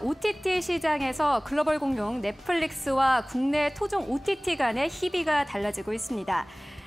OTT 시장에서 글로벌 공룡 넷플릭스와 국내 토종 OTT 간의 희비가 달라지고 있습니다.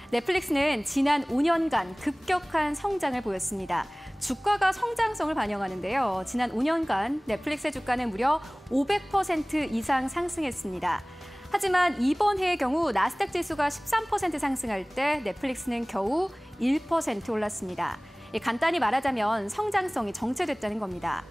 넷플릭스는 지난 5년간 급격한 성장을 보였습니다. 주가가 성장성을 반영하는데요. 지난 5년간 넷플릭스의 주가는 무려 500% 이상 상승했습니다. 하지만 이번 해의 경우 나스닥 지수가 13% 상승할 때 넷플릭스는 겨우 1% 올랐습니다. 간단히 말하자면 성장성이 정체됐다는 겁니다.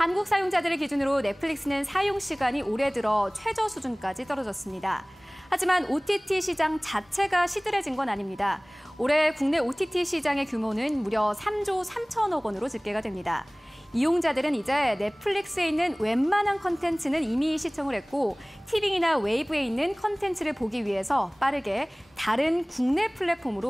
한국 사용자들을 기준으로 넷플릭스는 사용 시간이 올해 들어 최저 수준까지 떨어졌습니다. 하지만 OTT 시장 자체가 시들해진 건 아닙니다. 올해 국내 OTT 시장의 규모는 무려 3조 3천억 원으로 집계가 됩니다. 이용자들은 이제 넷플릭스에 있는 웬만한 컨텐츠는 이미 시청을 했고 티빙이나 웨이브에 있는 컨텐츠를 보기 위해서 빠르게 다른 국내 플랫폼으로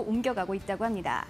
옮겨가고 있다고 합니다.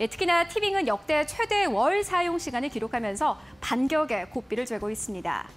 예, 특히나 티빙은 역대 최대 월 사용 시간을 기록하면서 반격에 고삐를 죄고 있습니다.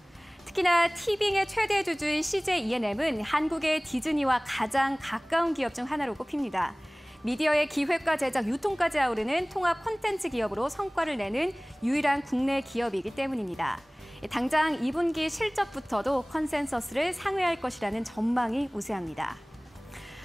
특히나 티빙의 최대 주주인 CJ ENM은 한국의 디즈니와 가장 가까운 기업 중 하나로 꼽힙니다. 미디어의 기획과 제작, 유통까지 아우르는 통합 콘텐츠 기업으로 성과를 내는 유일한 국내 기업이기 때문입니다. 예, 당장 2분기 실적부터도 컨센서스를 상회할 것이라는 전망이 우세합니다.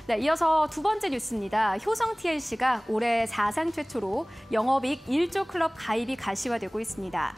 네, 이어서 두 번째 뉴스입니다. 효성 TLC가 올해 사상 최초로 영업이익 1조 클럽 가입이 가시화되고 있습니다.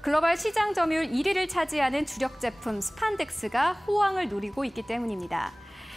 글로벌 시장 점유율 1위를 차지하는 주력 제품 스판덱스가 호황을 누리고 있기 때문입니다.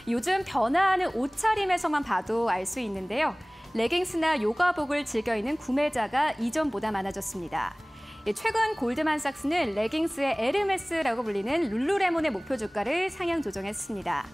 요즘 변화하는 옷차림에서만 봐도 알 수 있는데요. 레깅스나 요가복을 즐겨 입는 구매자가 이전보다 많아졌습니다. 예, 최근 골드만삭스는 레깅스의 에르메스라고 불리는 룰루레몬의 목표 주가를 상향 조정했습니다.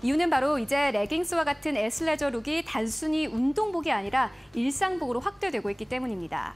이유는 바로 이제 레깅스와 같은 athleisure look이 단순히 운동복이 아니라 일상복으로 확대되고 있기 때문입니다.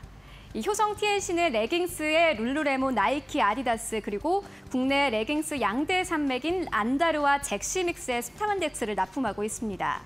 이 효성 TNC는 레깅스의 룰루레몬, 나이키, 아디다스 그리고 국내 레깅스 양대 산맥인 안다르와 젝시믹스에 스판덱스를 납품하고 있습니다.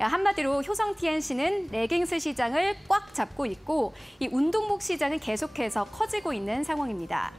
한마디로 효성 TNC는 레깅스 시장을 꽉 잡고 있고 이 운동복 시장은 계속해서 커지고 있는 상황입니다.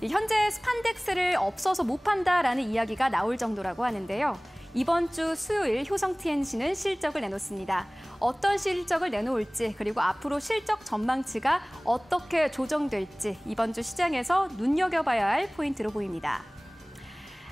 현재 스판덱스를 없어서 못 판다라는 이야기가 나올 정도라고 하는데요. 이번 주 수요일 효성 TNC는 실적을 내놓습니다. 어떤 실적을 내놓을지 그리고 앞으로 실적 전망치가 어떻게 조정될지 이번 주 시장에서 눈여겨봐야 할 포인트로 보입니다.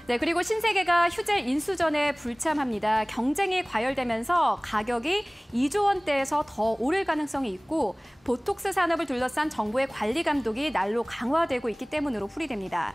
네, 그리고 신세계가 휴젤 인수전에 불참합니다. 경쟁이 과열되면서 가격이 2조 원대에서 더 오를 가능성이 있고 보톡스 산업을 둘러싼 정부의 관리 감독이 날로 강화되고 있기 때문으로 풀이됩니다.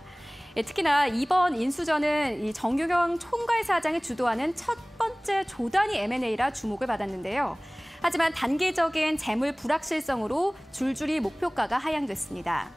예, 특히나 이번 인수전은 이 정유경 총괄 사장이 주도하는 첫 번째 조단위 M&A라 주목을 받았는데요. 하지만 단기적인 재물 불확실성으로 줄줄이 목표가가 하향됐습니다.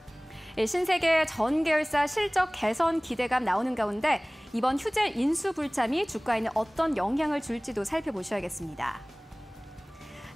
예, 신세계 전 계열사 실적 개선 기대감 나오는 가운데 이번 휴젤 인수 불참이 주가에는 어떤 영향을 줄지도 살펴보셔야겠습니다.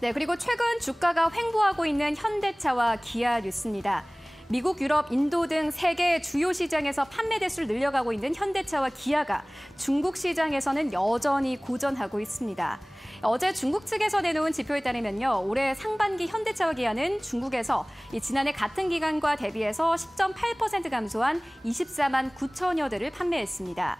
네, 그리고 최근 주가가 횡보하고 있는 현대차와 기아 뉴스입니다. 미국, 유럽, 인도 등 세계 주요 시장에서 판매 대수를 늘려가고 있는 현대차와 기아가 중국 시장에서는 여전히 고전하고 있습니다. 어제 중국 측에서 내놓은 지표에 따르면요. 올해 상반기 현대차와 기아는 중국에서 지난해 같은 기간과 대비해서 10.8% 감소한 24만 9천여 대를 판매했습니다.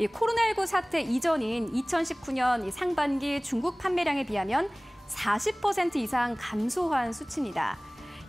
코로나19 사태 이전인 2019년 상반기 중국 판매량에 비하면 40% 이상 감소한 수치입니다.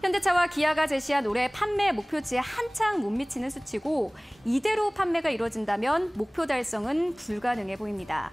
현대차와 기아가 제시한 올해 판매 목표치에 한창 못 미치는 수치고 이대로 판매가 이루어진다면 목표 달성은 불가능해 보입니다.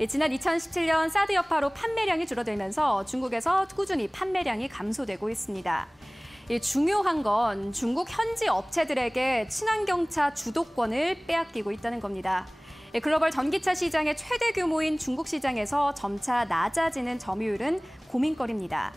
예, 지난 2017년 사드 여파로 판매량이 줄어들면서 중국에서 꾸준히 판매량이 감소되고 있습니다. 예, 중요한 건 중국 현지 업체들에게 친환경차 주도권을 빼앗기고 있다는 겁니다. 예, 글로벌 전기차 시장의 최대 규모인 중국 시장에서 점차 낮아지는 점유율은 고민거리입니다.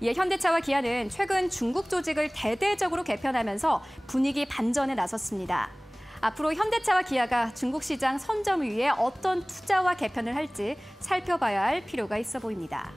이에 현대차와 기아는 최근 중국 조직을 대대적으로 개편하면서 분위기 반전에 나섰습니다. 앞으로 현대차와 기아가 중국 시장 선점 위에 어떤 투자와 개편을 할지 살펴봐야 할 필요가 있어 보입니다.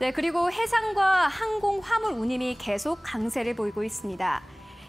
네, 그리고 해상과 항공 화물 운임이 계속 강세를 보이고 있습니다.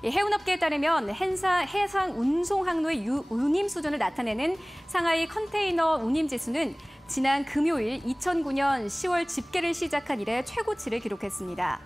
해운업계에 따르면 해상 운송 항로의 운임 수준을 나타내는 상하이 컨테이너 운임 지수는 지난 금요일 2009년 10월 집계를 시작한 이래 최고치를 기록했습니다.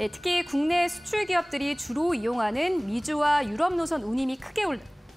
예, 특히 국내 수출 기업들이 주로 이용하는 미주와 유럽 노선 운임이 크게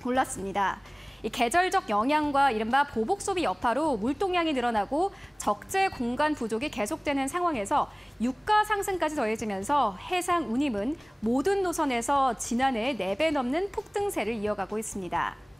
올랐습니다. 이 계절적 영향과 이른바 보복 소비 여파로 물동량이 늘어나고 적재 공간 부족이 계속되는 상황에서 유가 상승까지 더해지면서 해상 운임은 모든 노선에서 지난해 4배 넘는 폭등세를 이어가고 있습니다.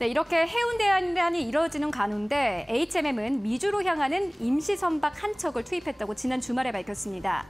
네, 이렇게 해운대 한란이 이뤄지는 가운데 HMM은 미주로 향하는 임시 선박 한 척을 투입했다고 지난 주말에 밝혔습니다.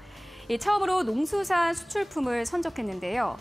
처음으로 농수산 수출품을 선적했는데요.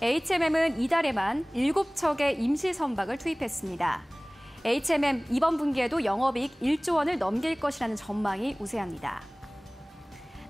HMM은 이달에만 7척의 임시 선박을 투입했습니다. HMM 이번 분기에도 영업이익 1조 원을 넘길 것이라는 전망이 우세합니다.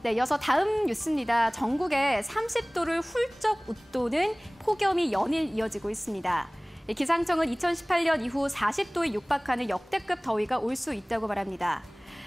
네, 이어서 다음 뉴스입니다. 전국에 30도를 훌쩍 웃도는 폭염이 연일 이어지고 있습니다. 기상청은 2018년 이후 40도에 육박하는 역대급 더위가 올 수 있다고 말합니다.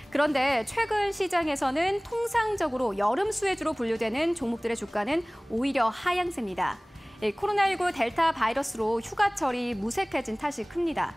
그런데 최근 시장에서는 통상적으로 여름 수혜주로 분류되는 종목들의 주가는 오히려 하향세입니다. 코로나19 델타 바이러스로 휴가철이 무색해진 탓이 큽니다.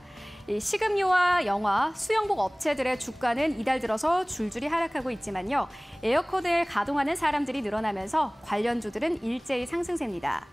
식음료와 영화, 수영복 업체들의 주가는 이달 들어서 줄줄이 하락하고 있지만요. 에어컨을 가동하는 사람들이 늘어나면서 관련주들은 일제히 상승세입니다.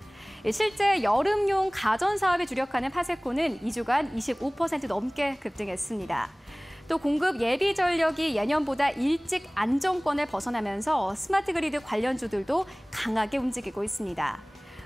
실제 여름용 가전 사업에 주력하는 파세코는 2주간 25% 넘게 급등했습니다. 또 공급 예비 전력이 예년보다 일찍 안정권을 벗어나면서 스마트 그리드 관련주들도 강하게 움직이고 있습니다.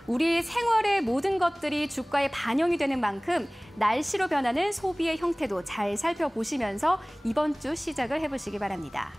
우리 생활의 모든 것들이 주가에 반영이 되는 만큼 날씨로 변하는 소비의 형태도 잘 살펴보시면서 이번 주 시작을 해보시기 바랍니다.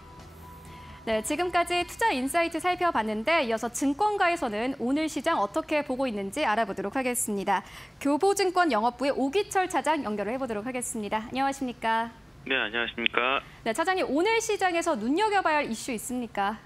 네, 지금까지 투자 인사이트 살펴봤는데 이어서 증권가에서는 오늘 시장 어떻게 보고 있는지 알아보도록 하겠습니다. 교보증권 영업부의 오기철 차장 연결을 해보도록 하겠습니다. 안녕하십니까? 네, 안녕하십니까? 네, 차장님 오늘 시장에서 눈여겨봐야 할 이슈 있습니까?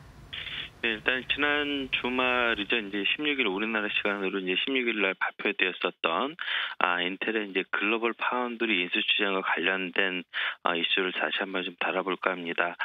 네, 일단 지난 주말이죠. 이제 16일 우리나라 시간으로 이제 16일 날 발표되었었던 아 인텔의 이제 글로벌 파운드리 인수 추진과 관련된 아, 이슈를 다시 한번 좀 다뤄볼까 합니다.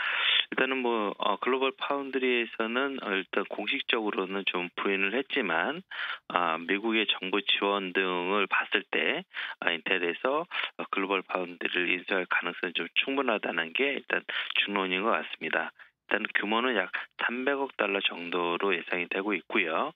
일단은 뭐 어, 글로벌 파운드리에서는 일단 공식적으로는 좀 부인을 했지만 아, 미국의 정부 지원 등을 봤을 때 아, 인텔에서 글로벌 파운드리를 인수할 가능성이 좀 충분하다는 게 일단 중론인 것 같습니다. 일단 규모는 약 300억 달러 정도로 예상이 되고 있고요.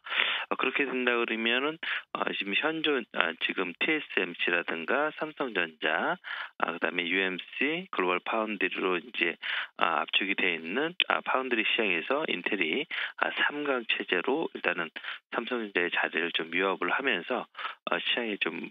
어, 그렇게 된다 그러면은 어, 지금 현존 아, 지금 TSMC라든가 삼성전자, 아, 그다음에 UMC, 글로벌 파운드리로 이제 아, 압축이 돼 있는 파운드리 시장에서 인텔이 3강 체제로 일단은 삼성전자의 자리를 좀 위협을 하면서 어, 시장에 좀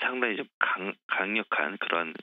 상당히 좀 강, 강력한 그런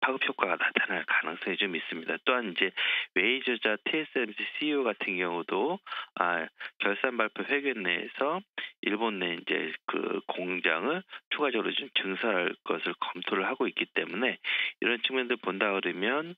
파급 효과가 나타날 가능성이 좀 있습니다. 또한 이제 웨이저자 TSMC CEO 같은 경우도 아, 결산 발표 회견 내에서 일본 내 이제 그 공장을 추가적으로 좀 증설할 것을 검토를 하고 있기 때문에 이런 측면들 본다 그러면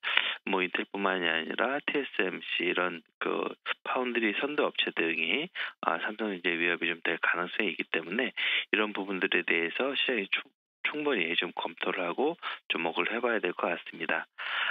뭐 인텔뿐만이 아니라 TSMC 이런 그 파운드리 선도 업체 등이 아, 삼성전자 위협이 좀 될 가능성이 있기 때문에 이런 부분들에 대해서 시장이 충분히 좀 검토를 하고 주목을 해봐야 될 것 같습니다.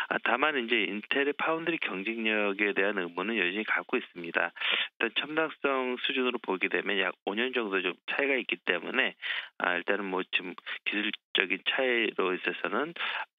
아, 다만 이제 인텔의 파운드리 경쟁력에 대한 의문은 여전히 갖고 있습니다. 일단 첨단성 수준으로 보게 되면 약 5년 정도 좀 차이가 있기 때문에 아, 일단은 뭐 지금 기술적인 차이로 있어서는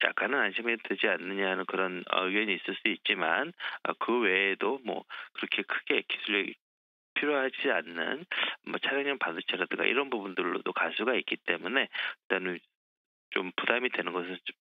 약간은 안심이 되지 않느냐는 그런 의견이 있을 수 있지만 아, 그 외에도 뭐 그렇게 크게 기술력이 필요하지 않는 뭐 차량용 반도체라든가 이런 부분들로도 갈 수가 있기 때문에 일단은 좀 부담이 되는 것은 좀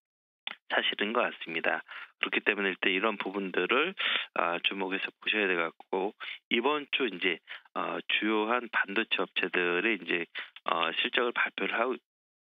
사실인 것 같습니다. 그렇기 때문에 일단 이런 부분들을 아, 주목해서 보셔야 될 것 같고 이번 주 이제 어, 주요한 반도체 업체들이 이제 어, 실적을 발표를 하고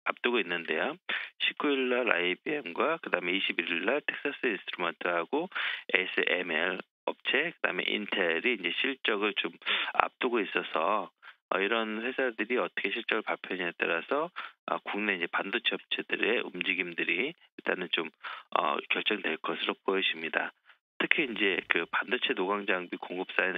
앞두고 있는데요. 19일 날 IBM과 그다음에 21일 날 텍사스 인스트루먼트하고 ASML 업체, 그다음에 인텔이 이제 실적을 좀 앞두고 있어서 어, 이런 회사들이 어떻게 실적을 발표하냐에 따라서 어, 국내 이제 반도체 업체들의 움직임들이 일단은 좀 어, 결정될 것으로 보여집니다. 특히 이제 그 반도체 노광 장비 공급사인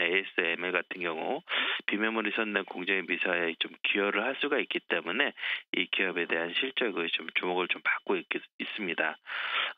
ASML 같은 경우 비메모리 선단 공정의 미사에 좀 기여를 할 수가 있기 때문에 이 기업에 대한 실적을 좀 주목을 좀 받고 있, 있습니다.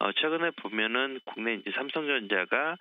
어, 최근에 보면은 국내 이제 삼성전자가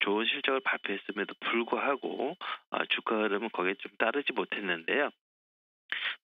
좋은 실적을 발표했음에도 불구하고 어, 주가 흐름은 거기에 좀 따르지 못했는데요.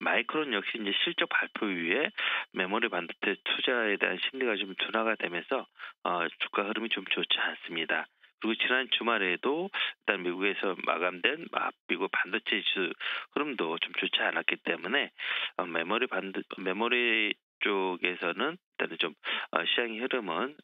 마이크론 역시 이제 실적 발표 이후에 메모리 반도체 투자에 대한 심리가 좀 둔화가 되면서 어, 주가 흐름이 좀 좋지 않습니다. 그리고 지난 주말에도 일단 미국에서 마감된 미국 반도체 지수 흐름도 좀 좋지 않았기 때문에 어, 메모리 반도 메모리 쪽에서는 일단은 좀 어, 시장의 흐름은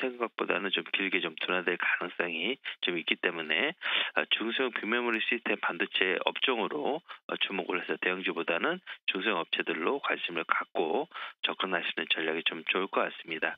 생각보다는 좀 길게 좀 둔화될 가능성이 좀 있기 때문에 어, 중소형 비메모리 시스템 반도체 업종으로 어, 주목을 해서 대형주보다는 중소형 업체들로 관심을 갖고 접근하시는 전략이 좀 좋을 것 같습니다.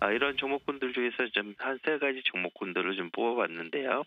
아, 이런 종목군들 중에서 좀 한 세 가지 종목군들을 좀 뽑아봤는데요.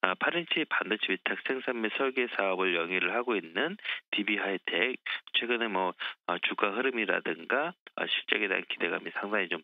아, 8인치 반도체 위탁 생산 및 설계 사업을 영위를 하고 있는 DB 하이텍 최근에 뭐 어, 주가 흐름이라든가 어, 실적에 대한 기대감이 상당히 좀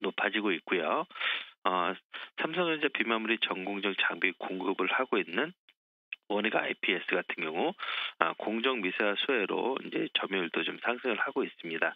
높아지고 있고요. 어, 삼성전자 비메모리 전공정 장비 공급을 하고 있는 원익 IPS 같은 경우 아, 공정 미세화 수혜로 이제 점유율도 좀 상승을 하고 있습니다.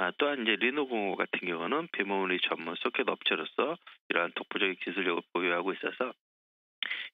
아, 또한 이제 리노공 같은 경우는 비메모리 전문 소켓 업체로서 이러한 독보적인 기술력을 보유하고 있어서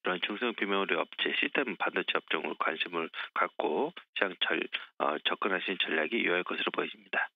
이런 중소형 비메모리 업체 시스템 반도체 업종으로 관심을 갖고 시장 절, 어, 접근하시는 전략이 유효할 것으로 보입니다.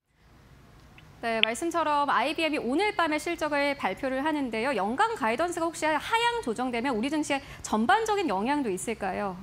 네, 말씀처럼 IBM이 오늘 밤에 실적을 발표를 하는데요. 연간 가이던스가 혹시 하향 조정되면 우리 증시에 전반적인 영향도 있을까요?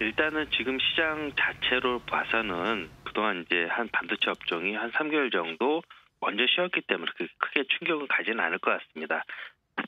일단은 지금 시장 자체로 봐서는 그동안 이제 한 반도체 업종이 한 3개월 정도 먼저 쉬었기 때문에 크게 충격은 가지는 않을 것 같습니다.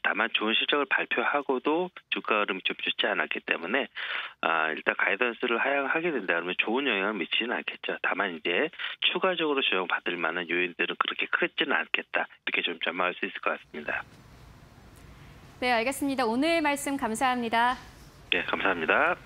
다만 좋은 실적을 발표하고도 주가 흐름이 좀 좋지 않았기 때문에 아, 일단 가이던스를 하향하게 된다면 좋은 영향을 미치지는 않겠죠. 다만 이제 추가적으로 조정받을 만한 요인들은 그렇게 크지는 않겠다. 이렇게 좀 전망할 수 있을 것 같습니다. 네, 알겠습니다. 오늘 말씀 감사합니다. 네, 감사합니다.